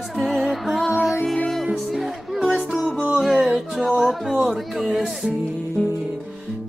este país no estuvo hecho porque sí.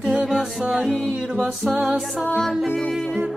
Te vas a ir, vas a salir,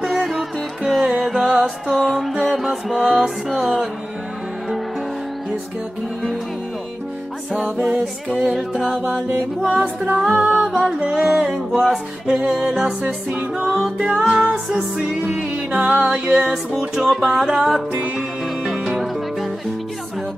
pero te quedas donde más vas a ir. Y es que aquí sabes que el trabalenguas, trabalenguas, el asesino te asesina y es mucho para ti.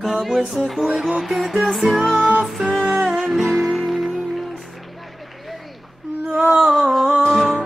Acabó ese juego que te hacía feliz. No.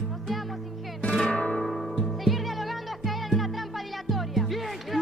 No seamos ingenuos. Seguir dialogando es caer en una trampa dilatoria.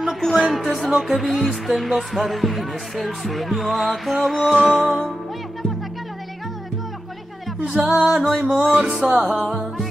No cuentes lo que viste en los jardines, el sueño acabó. Hoy estamos acá los delegados de todos los colegios de la. Ya no hay morsas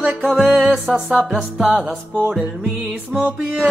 de cabezas aplastadas por el mismo pie.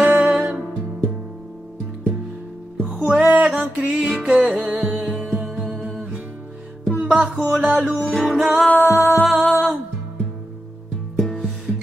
Juegan cricket bajo la luna.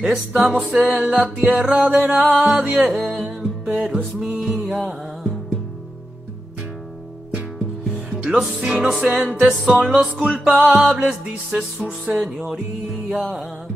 Estamos en la tierra de nadie, pero es mía. Los inocentes son los culpables, dice su señoría,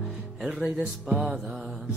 el rey de espadas.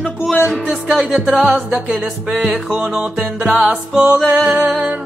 No cuentes que hay detrás de aquel espejo, no tendrás poder,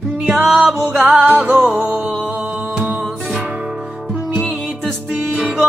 ni abogados, ni testigos.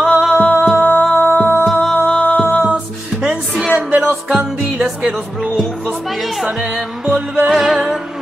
Enciende los candiles que los brujos Compañero. piensan envolver.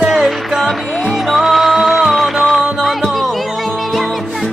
El camino, no, no, no.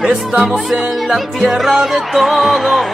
Estamos en la tierra de todos,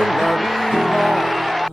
en la vida.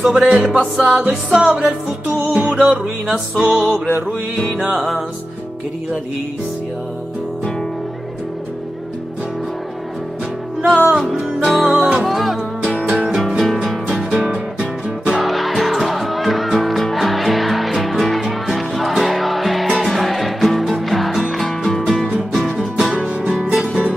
Sobre el pasado y sobre el futuro, ruinas sobre ruinas, querida Alicia. No, no.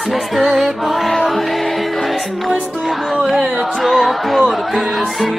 Alicia este país no estuvo hecho porque sí.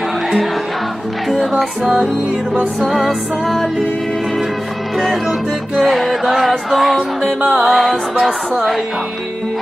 Te vas a ir, vas a salir, pero te quedas donde más vas a ir.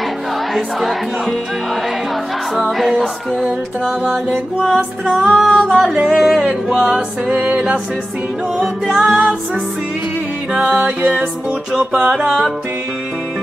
Es que aquí sabes que el trabalenguas, trabalenguas, el asesino te asesina y es mucho para ti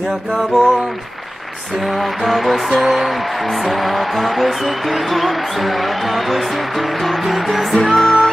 se acabó, se acabó ese, se acabó ese juego, se acabó ese juego que te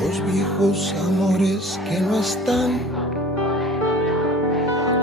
Los viejos amores que no están,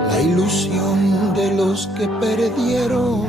la ilusión de los que perdieron,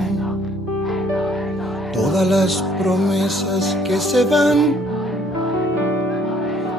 todas las promesas que se van.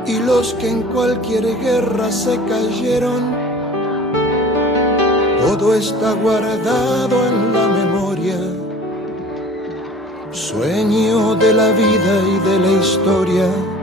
Y los que en cualquier guerra se cayeron. Todo está guardado en la memoria, sueño de la vida y de la historia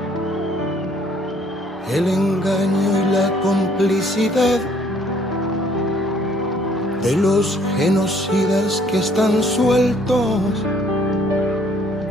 el engaño y la complicidad de los genocidas que están sueltos,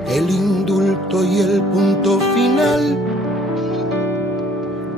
el indulto y el punto final.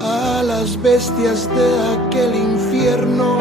A las bestias de aquel infierno.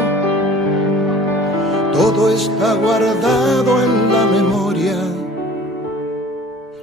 Todo está guardado en la memoria,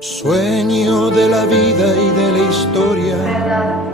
sueño de la vida y de la historia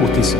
justicia,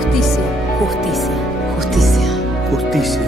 justicia, Justicia, justicia,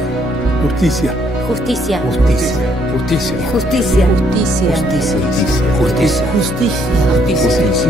justicia, justicia, justicia, justicia, justicia, justicia, justicia, justicia, justicia,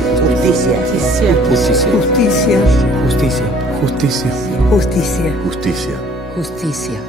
justicia, justicia, justicia, justicia, justicia, justicia, justicia, justicia.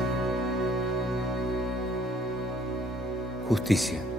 justicia.